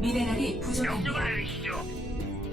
미네랄이 부족합니다. 명령을 내리시죠.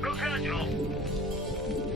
그렇게 하죠.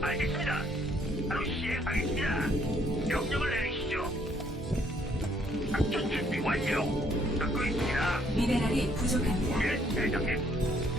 알겠습니다. 바로 시행하겠습니다. 명령을 내리시죠. 작전 준비 완료. 듣고 있습니다. 미네랄이 부족합니다. 예, 대장님.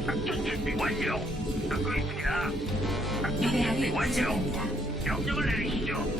작전 준비 완료. 듣고 있습니다. 작전 준비 미네랄이 완료. 부족합니다. 명령을 내리시죠.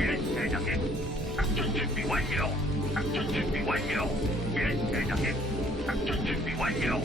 예, 대장님. 작전 준비 완료. 작전 준비 완료. 예, 대장님. 작전 준비 완료.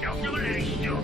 명령을 내리시죠.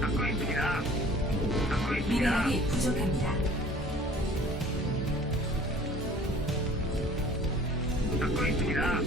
듣고 있습니다. 듣고 있습니다. 미네랄이 부족합니다. 듣고 있습니다.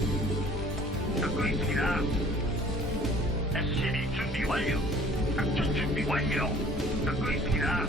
듣고 있습니다. SCB 준비 완료. 작전 준비 완료. 듣고 있습니다.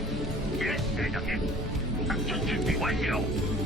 예, 대장님. 작전 준비 완료.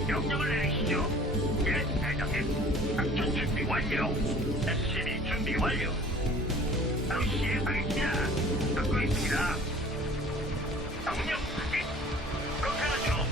명령을 내리시죠. 예, 대장님. 작전 준비 완료. SCB 준비 완료. 바로 시행하겠습니다. 듣고 있습니다. 명령 확인. 그렇게 하죠.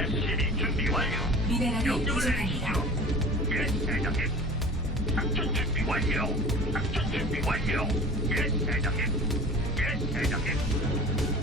SCB 준비 완료. 미네랄이 명령을 부족합니다. 내리시죠. 예, 대장님. 작전 준비 완료. 작전 준비 완료. 예, 대장님. 예, 대장님.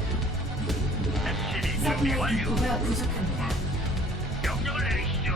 준비 완료. 디포가 부족합니다. 명령을 내리시죠.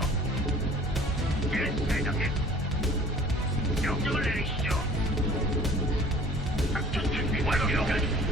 예, 대장님. 명령을 내리시죠. 작전 준비 완료.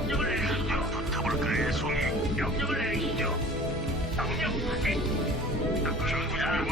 명령을 내리시죠. 붙어볼까요, 송이? 명령을 내리시죠. 명령 확인. 듣고 있습니다.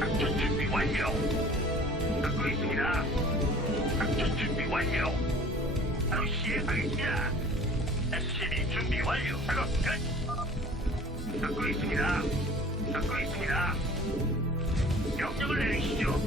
작전 준비 완료. 듣고 있습니다. 작전 준비 완료. 바로 시행하겠습니다. SCB 준비 완료. 작업 끝. 듣고 있습니다. 듣고 있습니다. 명령을 내리시죠.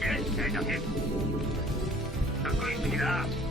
예, 대장님. 듣고 있습니다.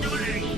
명령을 내리시죠.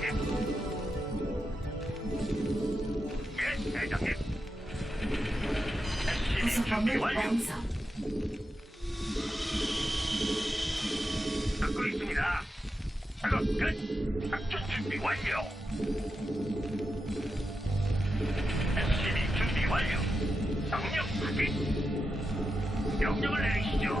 명령 확인. 명령을 내리시죠.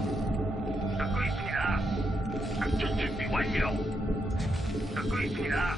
듣고 있습니다. 작전 준비 완료. 듣고 있습니다.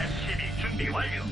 SCB 준비 완료.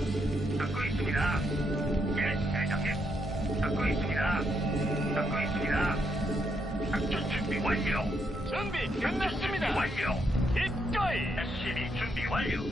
듣고 있습니다. 예, 대장님. 듣고 있습니다. 듣고 있습니다. 작전 준비 완료. 준비 끝났습니다. 완료. 기꺼이 SCB 준비 완료.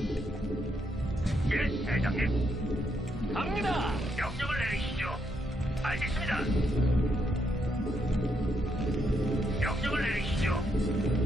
예, 대장님. 갑니다. 명령을 내리시죠. 알겠습니다. 명령을 내리시죠.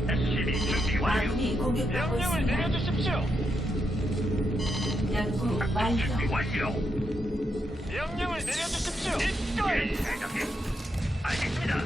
SCB 준비 완료. 아군이 공격받고 명령을 있습니다. 내려주십시오. 연구 작전 완료. 준비 완료. 명령을 내려주십시오. 예, 대장님. 알겠습니다.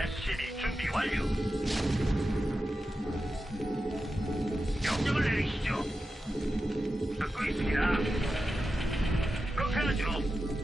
SCB 준비 완료. 명령을 내리시죠. 듣고 있습니다. 그렇게 하죠.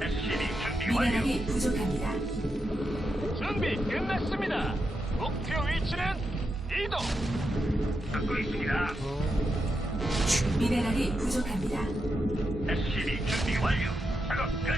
SCB 준비 완료. 미네랄이 부족합니다. 준비 끝났습니다. 목표 위치는 이동. 듣고 있습니다. 미네랄이 부족합니다. SCB 준비 완료. 작업 끝.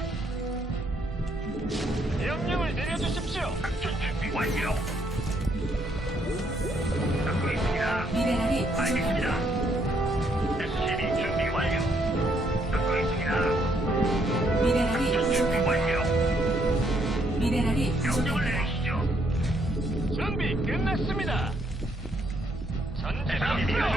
명령을 내려주십시오. 작전 준비 완료.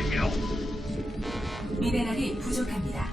완료. 미네랄이 부족합니다.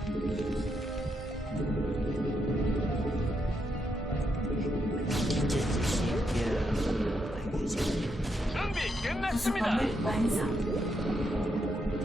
준비 끝났습니다. 완성.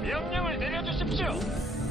명령을 내려주십시오.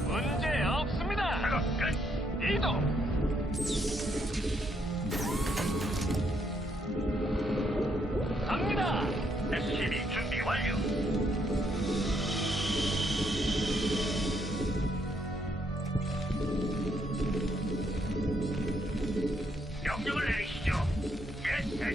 문제 없습니다. 이동.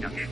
대장님.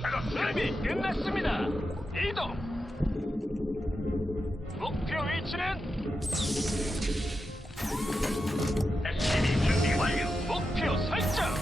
작업 끝. 준비 끝났습니다. 이동. 목표 위치는 SCB 준비 완료. 목표 설정.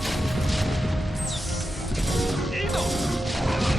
이동.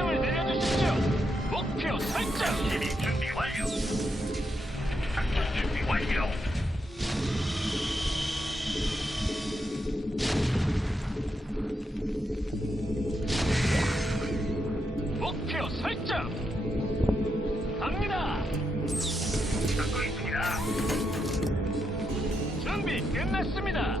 준비 끝났습니다.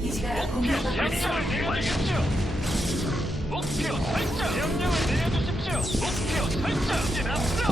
기지가 목표 공격받고 설정을 있습니다. 내려주십시오. 목표 설정. 명령을 내려주십시오. 목표 설정. 진 앞으로.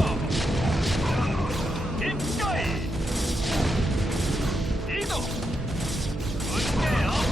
기꺼이. 이동. 문제 없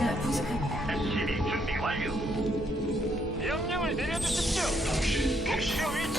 에너지가 부족합니다. SCB 준비 완료. 명령을 내려주십시오. 목표 위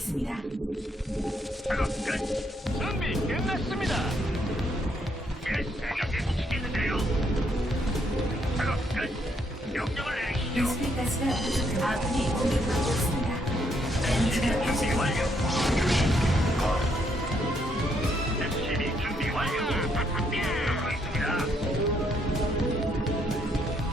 있습니다.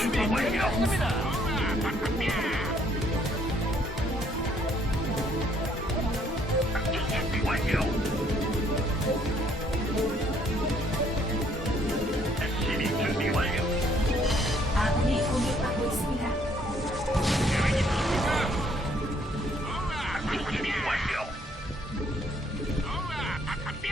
준비 완료했습니다.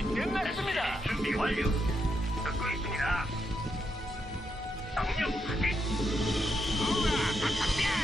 준비 끝났습니다. 준비 완료. 듣고 있습니다.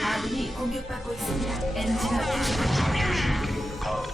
아군이 공격받고 있습니다. 에너지가 부족합니다. 가.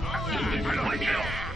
작전 준비 완료.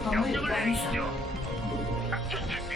명령을. 내리시죠.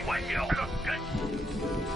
완료. 작업 끝.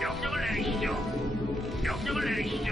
명령을 내리시죠. 명령을 내리시죠.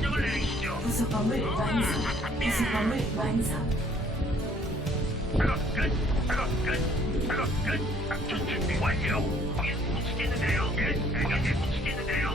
명령을 내리시죠. 부속 건물 완성. 부속 건물 완성. 작업 끝. 작업 끝. 작업 끝. 작전 준비 완료. 거긴 묻히겠는데요. 예, 대장님 묻히겠는데요.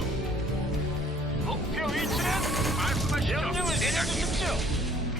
목표 위치는 말씀하시죠. 명령을 내려주십시오.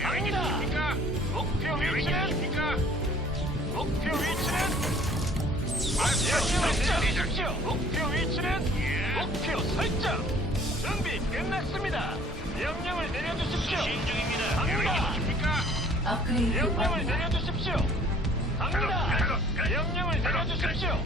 갑니다. 목표 위치는 목표 위치는 명령을 내려주십시오. 목표 위치는 목표 설정. 준비 끝났습니다. 명령을 내려주십시오. 중입니다. 갑니다. 업그레이드 명령을 완료. 내려주십시오. 갑니다. 명령을 내려주십시오.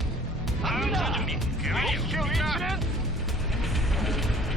갑니다. 목표 위치는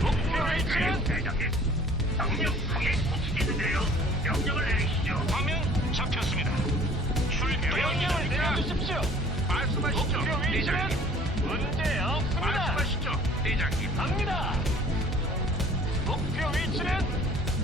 목표 위치는 대장님. 명령 거긴 묻히겠는데요. 명령을 내리시죠. 화면 잡혔습니다. 명령을 내려주십시오. 말씀하시죠. 목표 위치는 문제 없습니다. 말씀하시죠. 대장님. 갑니다. 목표 위치는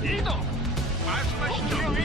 이동. 말씀하시죠. 목표 위치는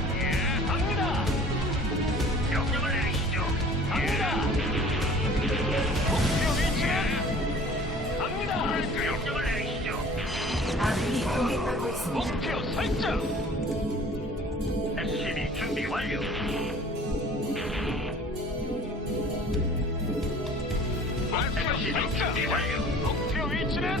준비 완료. 목표 위치는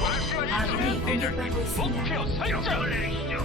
목표 아군이 위치는 공격받고 있습니다. 목표 설정. 명령을 내리시죠.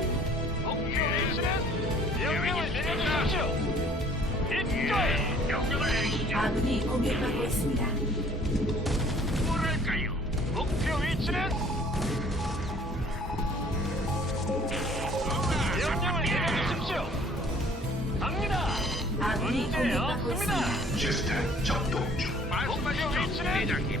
거예요. 갑니다. 시스템 작동 중. 말씀하시오, 위치는? 대장님.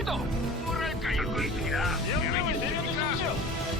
이동. 뭐랄까요? 듣고 있습니다. 명령을 내려주십시오.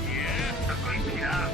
예, 듣고 있습니다.